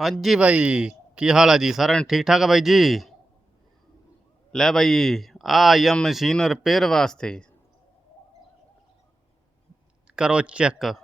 ਹਾਂਜੀ ਬਾਈ, ਕੀ ਹਾਲ ਆ ਜੀ? ਸਾਰਿਆਂ ਨੂੰ ਠੀਕ ਠਾਕ ਆ ਬਾਈ ਜੀ? ਲੈ ਬਾਈ, ਆ ਆਈ ਆ ਮਸ਼ੀਨ ਰਿਪੇਅਰ ਵਾਸਤੇ। ਕਰੋ ਚੈੱਕ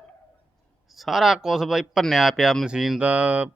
ਸਾਰਾ ਕੁਝ ਬਾਈ ਭੰਨਿਆ ਪਿਆ ਮਸ਼ੀਨ ਦਾ,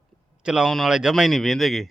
ਚਲਾਉਣ ਵਾਲੇ ਜਮਾ ਹੀ ਨਹੀਂ ਵੇਂਦੇਗੇ।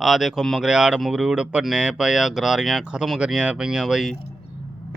ਆ ਦੇਖੋ ਮਗਰਿਆੜ ਮਗਰੂੜ ਭੰਨੇ ਪਏ ਆ, ਗਰਾਰੀਆਂ ਖਤਮ ਕਰੀਆਂ ਪਈਆਂ ਬਾਈ।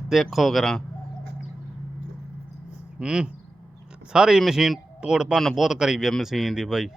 ਦੇਖੋ ਕਰਾਂ। ਹੂੰ, ਸਾਰੀ ਮਸ਼ੀਨ ਤੋੜ ਭੰਨ ਬਹੁਤ ਕਰੀ ਵੀ ਆ ਮਸ਼ੀਨ ਦੀ ਬਾਈ।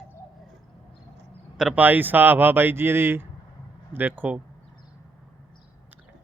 ਤਰਪਾਈ ਸਾਫ਼ ਆ ਬਾਈ ਜੀ ਇਹਦੀ। ਦੇਖੋ।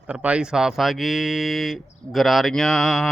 ਤਰਪਾਈ ਸਾਫ਼ ਆ ਗਈ। ਗਰਾਰੀਆਂ,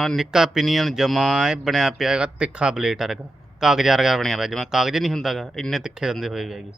ਨਿੱਕਾ ਪਿਨੀਅਨ ਜਮਾ ਇਹ ਬਣਿਆ ਪਿਆ ਹੈਗਾ ਤਿੱਖਾ ਬਲੇਟ ਵਰਗਾ ਕਾਗਜ਼ ਵਰਗਾ ਬਣਿਆ ਪਿਆ ਜਿਵੇਂ ਕਾਗਜ਼ ਨਹੀਂ ਹੁੰਦਾਗਾ ਇੰਨੇ ਤਿੱਖੇ ਦੰਦੇ ਹੋਏ ਹੈਗੇ।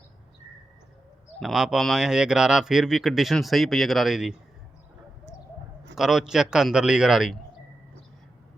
ਨਵਾਂ ਪਾਵਾਂਗੇ, ਹਜੇ ਗਰਾਰਾ ਫਿਰ ਵੀ ਕੰਡੀਸ਼ਨ ਸਹੀ ਪਈ ਹੈ ਗਰਾਰੇ ਦੀ। ਕਰੋ ਚੈੱਕ ਅੰਦਰਲੀ ਗਰਾਰੀ।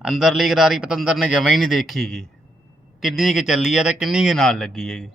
ਅੰਦਰਲੀ ਗਰਾਰੀ ਪਤੰਦਰ ਨੇ ਜਮਾ ਹੀ ਨਹੀਂ ਦੇਖੀਗੀ ਕਿੰਨੀ ਕਿ ਚੱਲੀ ਆ ਤੇ ਕਿੰਨੀ ਕਿ ਨਾਲ ਲੱਗੀ ਹੈਗੀ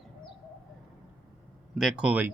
ਦੇਖੋ ਬਈ,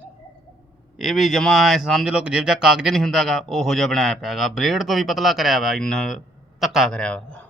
ਇਹ ਵੀ ਜਮਾ ਸਮਝ ਲਓ ਕਿ ਜਿਵੇਂ ਜਿਹਾ ਕਾਗਜ਼ ਨਹੀਂ ਹੁੰਦਾਗਾ, ਉਹੋ ਜਿਹਾ ਬਣਾਇਆ ਪਿਆ ਹੈਗਾ ਬਲੇਡ ਤੋਂ ਵੀ ਪਤਲਾ ਕਰਿਆ ਵਾ, ਇੰਨਾ ਧੱਕਾ ਕਰਿਆ ਵਾ।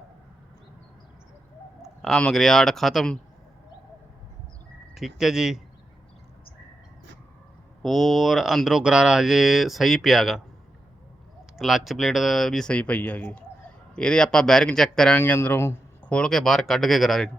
ਆ ਮਗਰਿਆੜ ਖਤਮ। ਠੀਕ ਹੈ ਜੀ। ਹੋਰ ਅੰਦਰੋਂ ਗਰਾਰਾ ਹਜੇ ਸਹੀ ਪਿਆਗਾ। ਕਲਚ ਪਲੇਟ ਵੀ ਸਹੀ ਪਈ ਹੈਗੀ। ਇਹਦੇ ਆਪਾਂ ਬੈਰਿੰਗ ਚੈੱਕ ਕਰਾਂਗੇ ਅੰਦਰੋਂ। ਖੋਲ ਕੇ ਬਾਹਰ ਕੱਢ ਕੇ ਗਰਾਰੇ ਨੂੰ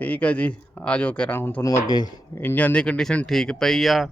ਠੀਕ ਹੈ ਜੀ, ਆ ਜਾਓ ਕਰਾਂ ਹੁਣ ਤੁਹਾਨੂੰ ਅੱਗੇ। ਇੰਜਨ ਦੀ ਕੰਡੀਸ਼ਨ ਠੀਕ ਪਈ ਆ,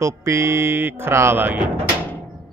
ਟੋਪੀ ਖਰਾਬ ਆ ਗਈ।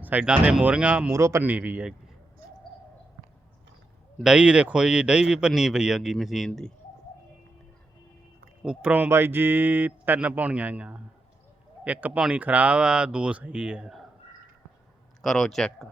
ਸਾਈਡਾਂ ਦੇ ਮੋਰੀਆਂ ਮੂਰੋਂ ਭੰਨੀ ਪਈ ਹੈਗੀ। ਡਈ ਦੇਖੋ ਜੀ, ਡਈ ਵੀ ਭੰਨੀ ਪਈ ਹੈਗੀ ਮਸ਼ੀਨ ਦੀ। ਉੱਪਰੋਂ ਬਾਈ ਜੀ ਤਿੰਨ ਪੌਣੀਆਂ ਆਈਆਂ। ਇੱਕ ਪੌਣੀ ਖਰਾਬ ਆ, ਦੋ ਸਹੀ ਹੈ ਕਰੋ ਚੈੱਕ।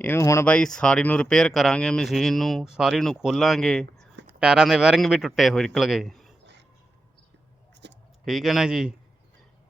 ਇਹਨੂੰ ਹੁਣ ਬਾਈ ਸਾਰੀ ਨੂੰ ਰਿਪੇਅਰ ਕਰਾਂਗੇ ਮਸ਼ੀਨ ਨੂੰ ਸਾਰੀ ਨੂੰ ਖੋਲਾਂਗੇ। ਟਾਇਰਾਂ ਦੇ ਵਾਇਰਿੰਗ ਵੀ ਟੁੱਟੇ ਹੋਏ, ਨਿਕਲ ਗਏ। ਠੀਕ ਹੈ ਨਾ ਜੀ?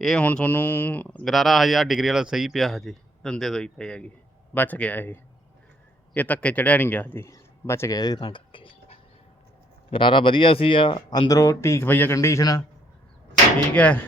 ਇਹ ਹੁਣ ਤੁਹਾਨੂੰ ਗਰਾਰਾ ਹਜ਼ਾਰ ਡਿਗਰੀ ਵਾਲਾ ਸਹੀ ਪਿਆ ਹਜੇ, ਦੰਦੇ ਤੋਂ ਹੀ ਪਏ ਹੈਗੇ। ਬਚ ਗਿਆ ਇਹ। ਇਹ ਧੱਕੇ ਚੜਿਆ ਨਹੀਂ ਗਿਆ ਜੀ ਬਚ ਗਿਆ ਇਹ ਤਾਂ ਕਰਕੇ। ਗਰਾਰਾ ਵਧੀਆ ਸੀ ਆ, ਅੰਦਰੋਂ ਠੀਕ ਪਈ ਆ ਕੰਡੀਸ਼ਨ ਠੀਕ ਹੈ।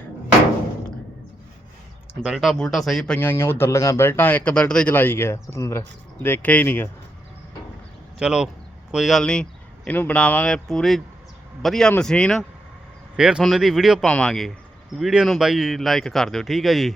ਬੈਲਟਾਂ ਬੁਲਟਾਂ ਸਹੀ ਪਈਆਂ ਆਈਆਂ ਉਧਰ ਲਗਾ ਬੈਲਟਾਂ, ਇੱਕ ਬੈਲਟ ਤੇ ਚਲਾਈ ਗਿਆ ਪਤੰਦਰ ਦੇਖਿਆ ਹੀ ਨਹੀਂਗਾ ਚਲੋ, ਕੋਈ ਗੱਲ ਨਹੀਂ ਇਹਨੂੰ ਬਣਾਵਾਂਗੇ ਪੂਰੀ ਵਧੀਆ ਮਸ਼ੀਨ, ਫਿਰ ਤੁਹਾਨੂੰ ਇਹਦੀ ਵੀਡੀਓ ਪਾਵਾਂਗੇ। ਵੀਡੀਓ ਨੂੰ ਬਾਈ ਲਾਈਕ ਕਰ ਦਿਓ, ਠੀਕ ਹੈ ਜੀ?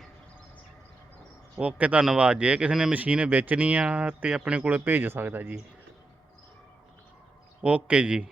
ਓਕੇ, ਧੰਨਵਾਦ ਜੇ। ਕਿਸੇ ਨੇ ਮਸ਼ੀਨ ਵੇਚਣੀ ਆ ਤੇ ਆਪਣੇ ਕੋਲੇ ਭੇਜ ਸਕਦਾ ਜੀ। ਓਕੇ ਜੀ।